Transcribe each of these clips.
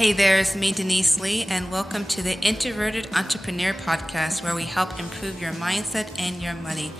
Hey there, it's me, Denise Lee, and welcome to the Introverted Entrepreneur Podcast, where we help improve your mindset and your money.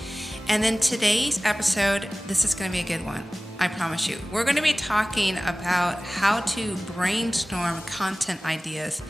And in today's episode, this is going to be a good one. I promise you. We're going to be talking about how to brainstorm content ideas.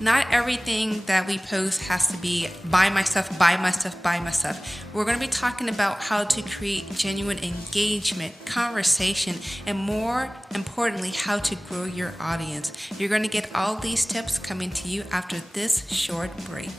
Not everything that we post has to be buy my stuff, buy my stuff, buy my stuff. We're going to be talking about how to create genuine engagement, conversation, and more importantly, how to grow your audience. You're going to get all these tips coming to you after this short break.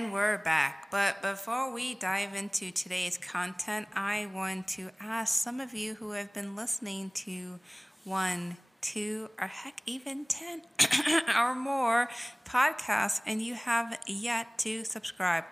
And we're back. But before we dive into today's content, I want to ask some of you who have been listening to one, two, or heck, even 10 or more podcasts and you have yet to subscribe.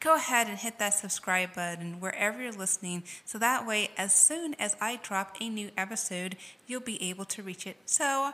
Go ahead and hit that subscribe button wherever you're listening so that way, as soon as I drop a new episode, you'll be able to reach it. So,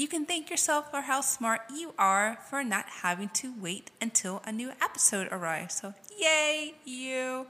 you can thank yourself for how smart you are for not having to wait until a new episode arrives. So, yay, you!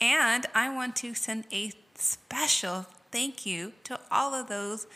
And I want to send a special thank you to all of those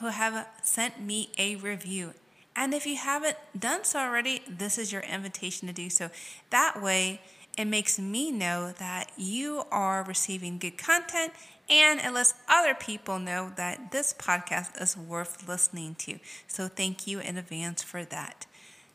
who have sent me a review. And if you haven't done so already, this is your invitation to do so. That way, it makes me know that you are receiving good content and it lets other people know that this podcast is worth listening to. So thank you in advance for that.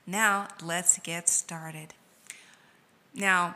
Now, let's get started. Now,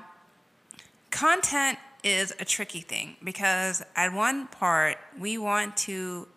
content is a tricky thing because at one part, we want to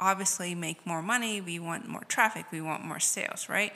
obviously make more money, we want more traffic, we want more sales, right?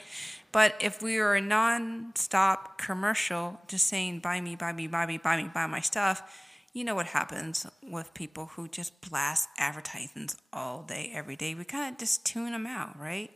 But if we are a non-stop commercial, just saying buy me, buy me, buy me, buy me, buy my stuff, you know what happens with people who just blast advertisements all day, every day. We kind of just tune them out, right?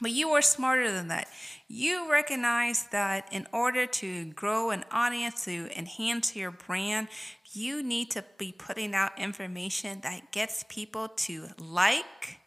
But you are smarter than that. You recognize that in order to grow an audience, to enhance your brand, you need to be putting out information that gets people to like,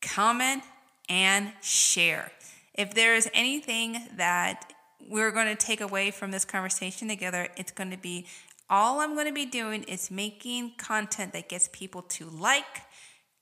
comment, and share. If there is anything that we're going to take away from this conversation together, it's going to be all I'm going to be doing is making content that gets people to like,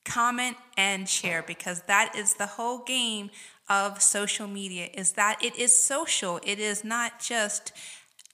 comment, and share because that is the whole game of social media is that it is social. It is not just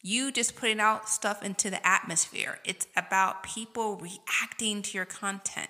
you just putting out stuff into the atmosphere. It's about people reacting to your content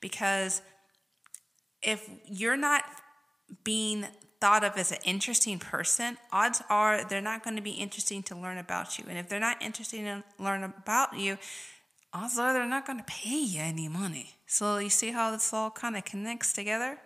because if you're not being thought of as an interesting person, odds are they're not going to be interesting to learn about you. And if they're not interested in learn about you, odds are they're not going to pay you any money. So you see how this all kind of connects together?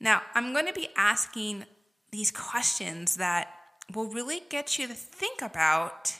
Now, I'm going to be asking these questions that will really get you to think about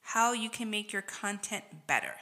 how you can make your content better.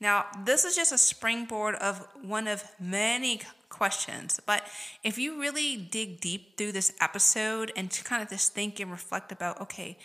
Now, this is just a springboard of one of many questions, but if you really dig deep through this episode and to kind of just think and reflect about, okay,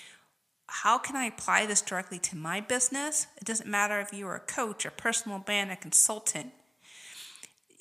how can I apply this directly to my business? It doesn't matter if you are a coach, a personal brand, a consultant.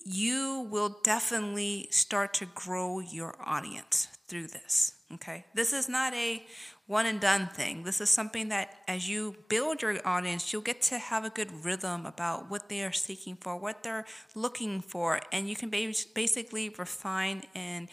You will definitely start to grow your audience through this. Okay. This is not a one and done thing. This is something that as you build your audience, you'll get to have a good rhythm about what they are seeking for, what they're looking for, and you can basically refine and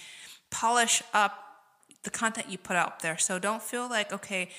polish up the content you put out there. So don't feel like, okay,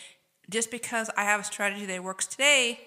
just because I have a strategy that works today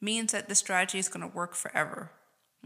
means that the strategy is going to work forever.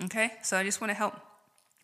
Okay? So I just want to help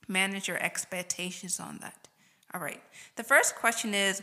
manage your expectations on that. All right. The first question is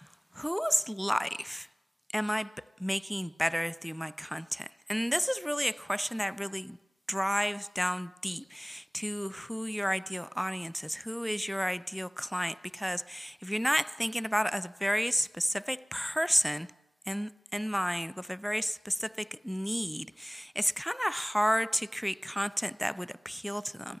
whose life am I b- making better through my content? And this is really a question that really drives down deep to who your ideal audience is, who is your ideal client. Because if you're not thinking about it as a very specific person in, in mind with a very specific need, it's kind of hard to create content that would appeal to them.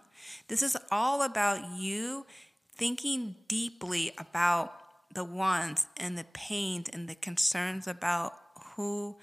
This is all about you thinking deeply about the wants and the pains and the concerns about who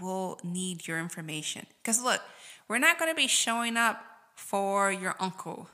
will need your information. Because look, we're not going to be showing up for your uncle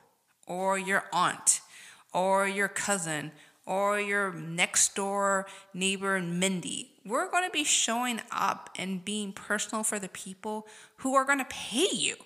or your aunt or your cousin or your next door neighbor Mindy. We're going to be showing up and being personal for the people who are going to pay you.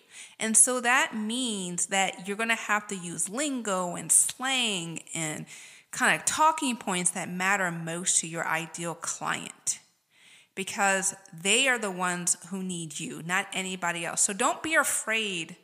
And so that means that you're going to have to use lingo and slang and kind of talking points that matter most to your ideal client because they are the ones who need you, not anybody else. So don't be afraid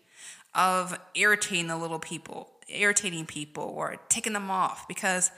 of irritating the little people, irritating people or taking them off because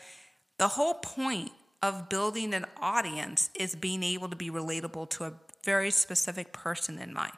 the whole point of building an audience is being able to be relatable to a very specific person in mind.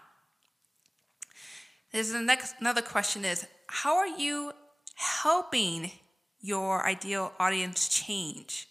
There's the next another question is how are you helping your ideal audience change?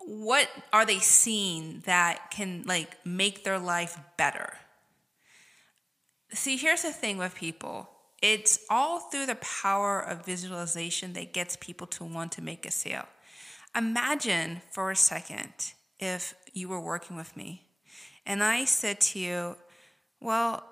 What are they seeing that can like make their life better? See, here's the thing with people. It's all through the power of visualization that gets people to want to make a sale. Imagine for a second if you were working with me and I said to you, Well,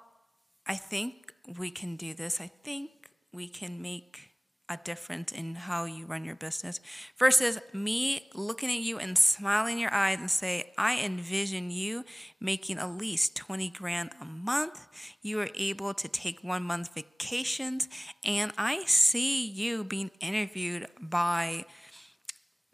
I think we can do this. I think we can make a difference in how you run your business versus me looking at you and smiling in your eyes and say, I envision you making at least 20 grand a month. You are able to take one month vacations, and I see you being interviewed by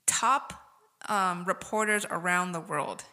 top um, reporters around the world.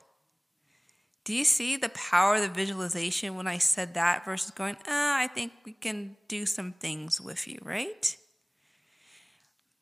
Do you see the power of the visualization when I said that versus going, ah, I think we can do some things with you, right?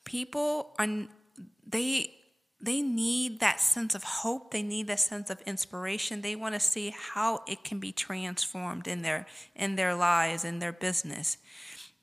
People are they they need that sense of hope. They need that sense of inspiration. They want to see how it can be transformed in their in their lives in their business.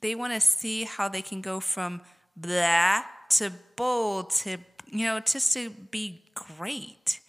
They want to see how they can go from blah to bold to you know just to be great.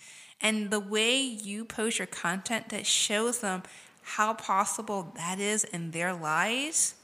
And the way you post your content that shows them how possible that is in their lives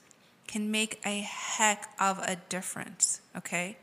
can make a heck of a difference, okay?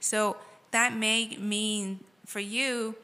So that may mean for you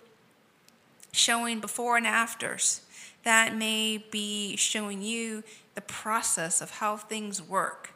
showing before and afters. That may be showing you the process of how things work.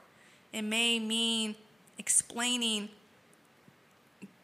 It may mean explaining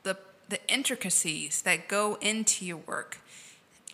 the, the intricacies that go into your work.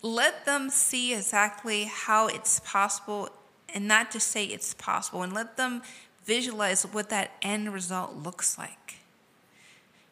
Let them see exactly how it's possible and not just say it's possible, and let them visualize what that end result looks like.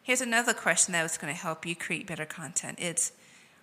Here's another question that was going to help you create better content. It's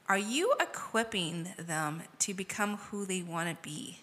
are you equipping them to become who they want to be?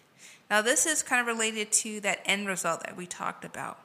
Now, this is kind of related to that end result that we talked about.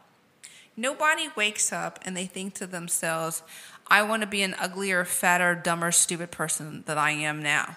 Nobody wakes up and they think to themselves, I want to be an uglier, fatter, dumber, stupid person than I am now.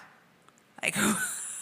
Like,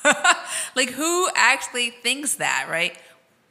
like who actually thinks that, right?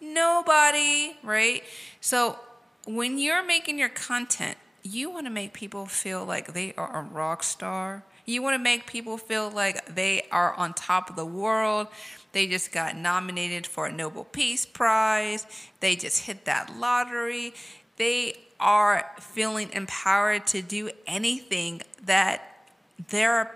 Nobody, right? So when you're making your content, you want to make people feel like they are a rock star. You want to make people feel like they are on top of the world. They just got nominated for a Nobel Peace Prize. They just hit that lottery. They are feeling empowered to do anything that their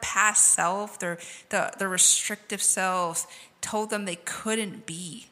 past self, their the, the restrictive selves told them they couldn't be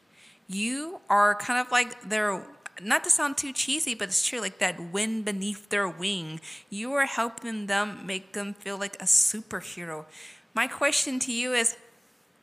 you are kind of like their not to sound too cheesy, but it's true, like that wind beneath their wing. You are helping them make them feel like a superhero. My question to you is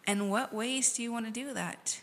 in what ways do you want to do that?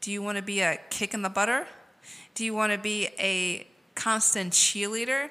Do you want to be a kick in the butter? Do you want to be a constant cheerleader?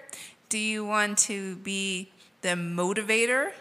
Do you want to be the motivator?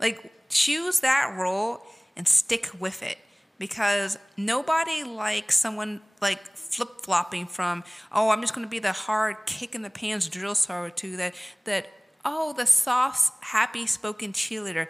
Like, choose that role and stick with it because nobody likes someone like flip flopping from oh I'm just going to be the hard kick in the pants drill sergeant to that that oh the soft happy spoken cheerleader.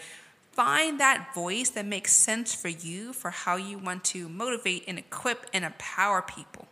Find that voice that makes sense for you for how you want to motivate and equip and empower people.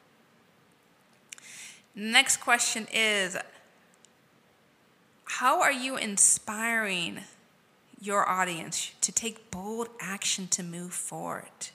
Next question is How are you inspiring your audience to take bold action to move forward?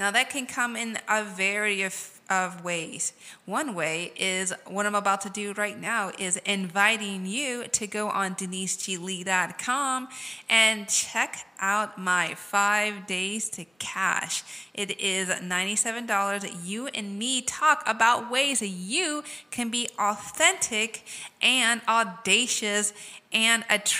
Now, that can come in a variety of, of ways. One way is what I'm about to do right now is inviting you to go on deniseglee.com and check out my five days to cash. It is $97. You and me talk about ways that you can be authentic and audacious and, att-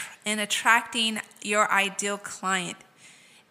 and attracting your ideal client.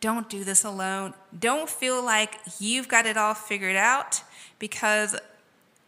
Don't do this alone. Don't feel like you've got it all figured out because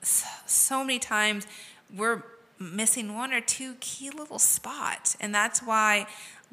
so many times we're missing one or two key little spots. And that's why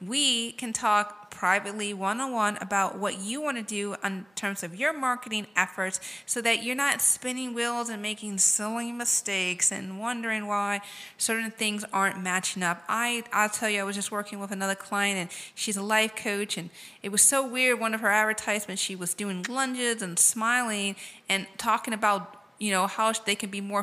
we can talk privately one on one about what you want to do in terms of your marketing efforts so that you're not spinning wheels and making silly mistakes and wondering why certain things aren't matching up. I, I'll tell you, I was just working with another client and she's a life coach and it was so weird. One of her advertisements, she was doing lunges and smiling and talking about, you know, how they can be more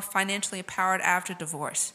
financially empowered after divorce.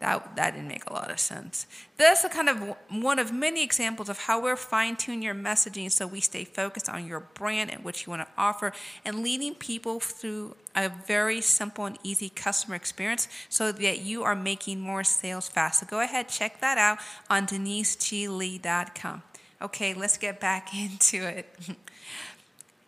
That, that didn't make a lot of sense. That's a kind of one of many examples of how we're fine tuning your messaging so we stay focused on your brand and what you want to offer and leading people through a very simple and easy customer experience so that you are making more sales fast. So go ahead, check that out on deniseglee.com. Okay, let's get back into it.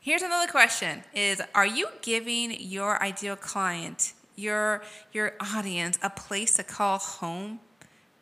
Here's another question is are you giving your ideal client your your audience a place to call home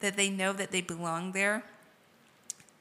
that they know that they belong there.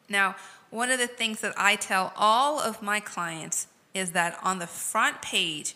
Now one of the things that i tell all of my clients is that on the front page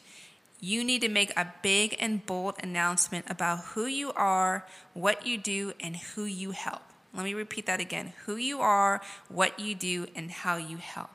you need to make a big and bold announcement about who you are what you do and who you help. Let me repeat that again. Who you are what you do and how you help.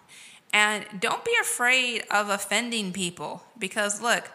And don't be afraid of offending people because look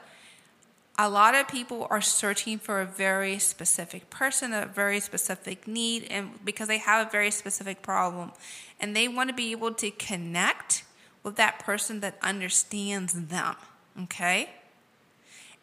a lot of people are searching for a very specific person, a very specific need, and because they have a very specific problem. And they want to be able to connect with that person that understands them. Okay?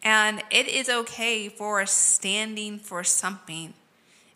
And it is okay for standing for something.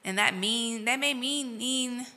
And that mean that may mean, mean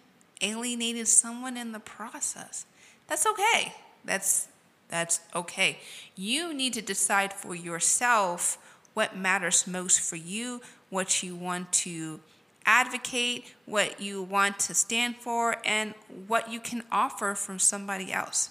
alienating someone in the process. That's okay. That's that's okay. You need to decide for yourself what matters most for you, what you want to advocate, what you want to stand for, and what you can offer from somebody else.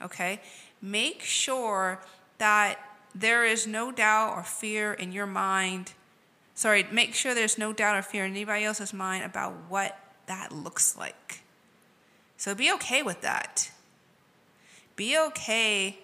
Okay? Make sure that there is no doubt or fear in your mind. Sorry, make sure there's no doubt or fear in anybody else's mind about what that looks like. So be okay with that. Be okay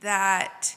that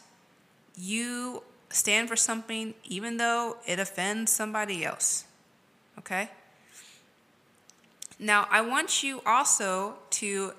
you stand for something even though it offends somebody else. Okay? Now, I want you also to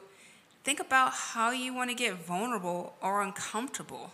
think about how you want to get vulnerable or uncomfortable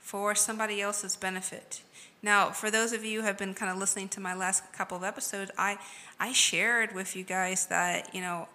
for somebody else's benefit. Now, for those of you who have been kind of listening to my last couple of episodes, I I shared with you guys that you know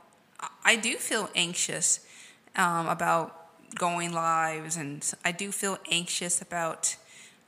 I do feel anxious um, about going lives, and I do feel anxious about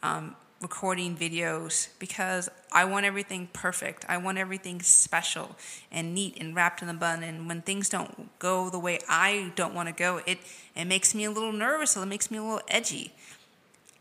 um, recording videos because I want everything perfect. I want everything special and neat and wrapped in a bun. And when things don't go the way I don't want to go, it, it makes me a little nervous. It makes me a little edgy.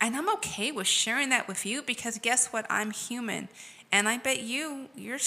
And I'm okay with sharing that with you because guess what? I'm human. And I bet you you're,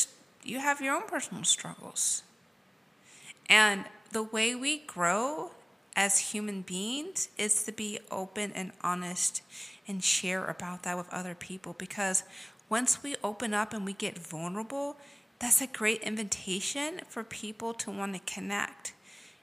you have your own personal struggles. And the way we grow as human beings is to be open and honest and share about that with other people because once we open up and we get vulnerable, that's a great invitation for people to want to connect.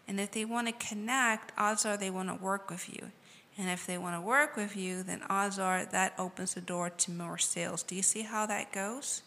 And if they want to connect, odds are they want to work with you. And if they want to work with you, then odds are that opens the door to more sales. Do you see how that goes?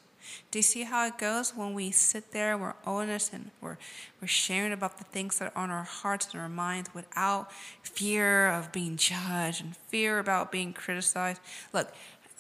Do you see how it goes when we sit there, we're honest, and we're, we're sharing about the things that are on our hearts and our minds without fear of being judged and fear about being criticized? Look,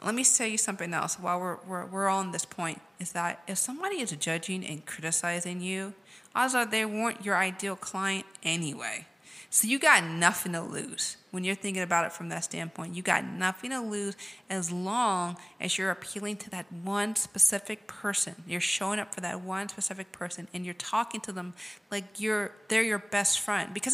let me tell you something else while we're, we're, we're on this point is that if somebody is judging and criticizing you, odds are they weren't your ideal client anyway. So you got nothing to lose when you're thinking about it from that standpoint. You got nothing to lose as long as you're appealing to that one specific person. You're showing up for that one specific person and you're talking to them like you're they're your best friend because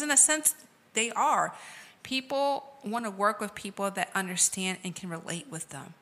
in a sense they are. people want to work with people that understand and can relate with them.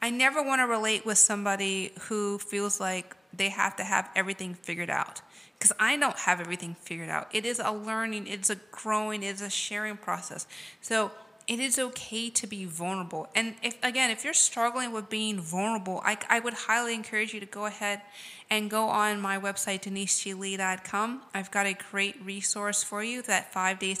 I never want to relate with somebody who feels like they have to have everything figured out because I don't have everything figured out. It is a learning, it's a growing, it's a sharing process. So it is okay to be vulnerable. And if again, if you're struggling with being vulnerable, I, I would highly encourage you to go ahead and go on my website, deniseglee.com. I've got a great resource for you, that five days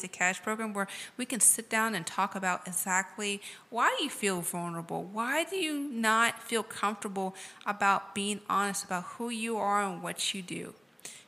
to cash program, where we can sit down and talk about exactly why you feel vulnerable. Why do you not feel comfortable about being honest about who you are and what you do?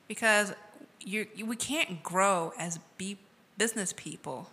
Because you we can't grow as be business people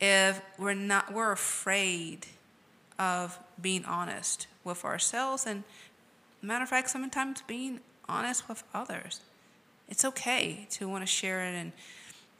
if we're not we're afraid of being honest with ourselves and matter of fact sometimes being honest with others. It's okay to want to share it and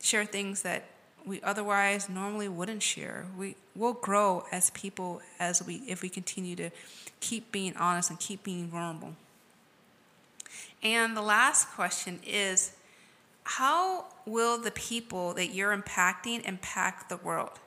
share things that we otherwise normally wouldn't share. We will grow as people as we if we continue to keep being honest and keep being vulnerable. And the last question is how will the people that you're impacting impact the world?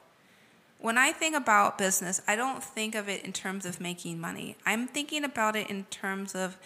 When I think about business, I don't think of it in terms of making money. I'm thinking about it in terms of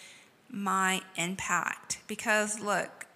my impact. Because look,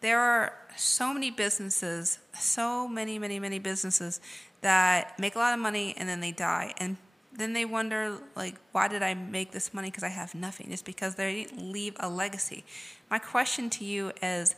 there are so many businesses, so many, many, many businesses that make a lot of money and then they die. And then they wonder, like, why did I make this money? Because I have nothing. It's because they didn't leave a legacy. My question to you is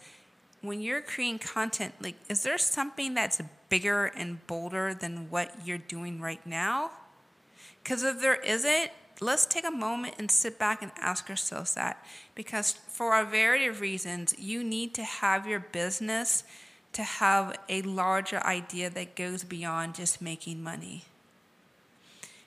when you're creating content, like, is there something that's bigger and bolder than what you're doing right now? Because if there isn't, let's take a moment and sit back and ask ourselves that. Because for a variety of reasons, you need to have your business to have a larger idea that goes beyond just making money.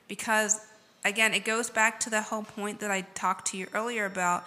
Because again, it goes back to the whole point that I talked to you earlier about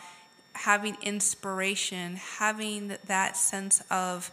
having inspiration, having that sense of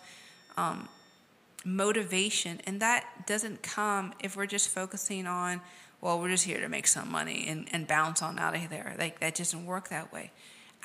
um, motivation. And that doesn't come if we're just focusing on, well, we're just here to make some money and, and bounce on out of there. Like, that doesn't work that way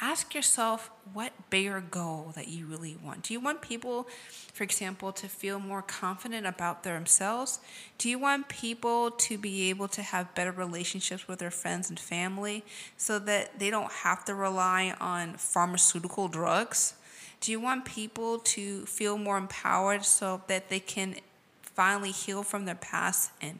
ask yourself what bigger goal that you really want. Do you want people, for example, to feel more confident about themselves? Do you want people to be able to have better relationships with their friends and family so that they don't have to rely on pharmaceutical drugs? Do you want people to feel more empowered so that they can finally heal from their past and,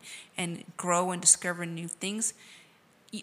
and grow and discover new things?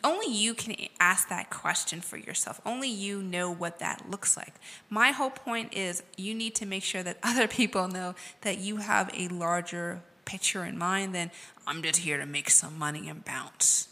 Only you can ask that question for yourself. Only you know what that looks like. My whole point is you need to make sure that other people know that you have a larger picture in mind than I'm just here to make some money and bounce.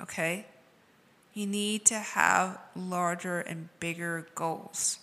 Okay? You need to have larger and bigger goals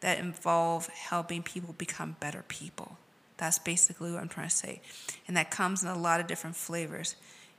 that involve helping people become better people. That's basically what I'm trying to say. And that comes in a lot of different flavors.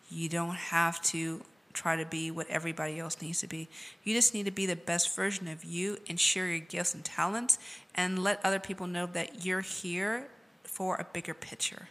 You don't have to try to be what everybody else needs to be. You just need to be the best version of you and share your gifts and talents and let other people know that you're here for a bigger picture.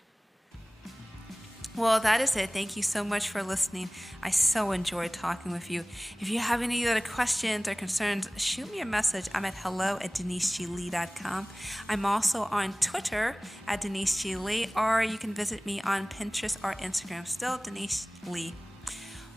Well, that is it. Thank you so much for listening. I so enjoyed talking with you. If you have any other questions or concerns, shoot me a message. I'm at hello at deniseglee.com. I'm also on Twitter at Denise Lee, or you can visit me on Pinterest or Instagram, still Denise Lee.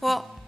Well,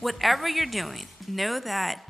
whatever you're doing, know that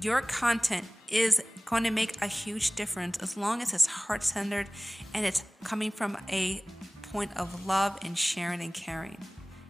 your content is going to make a huge difference as long as it's heart centered and it's coming from a point of love and sharing and caring.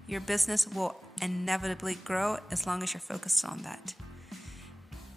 Your business will inevitably grow as long as you're focused on that.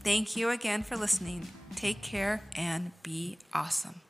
Thank you again for listening. Take care and be awesome.